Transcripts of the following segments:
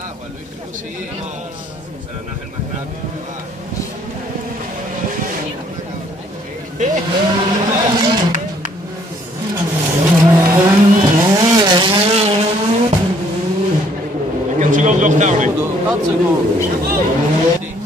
Ah, Juan Luis Cruz. Pero no es el más rápido. Ik.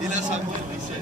Dile a Samuel, dice.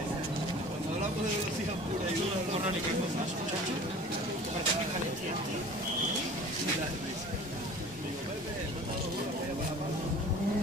Cuando hablamos de velocidad pura y no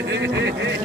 Hey, hey, hey.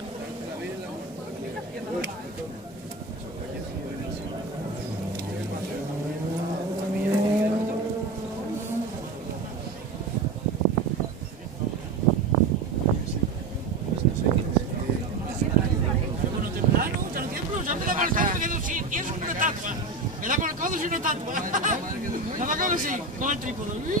Estatua. Me da con el codo sin una estatua. Que así, con el trípode.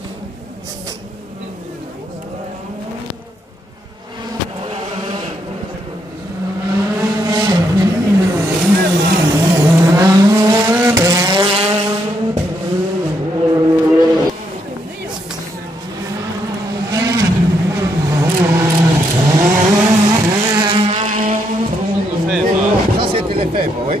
boy.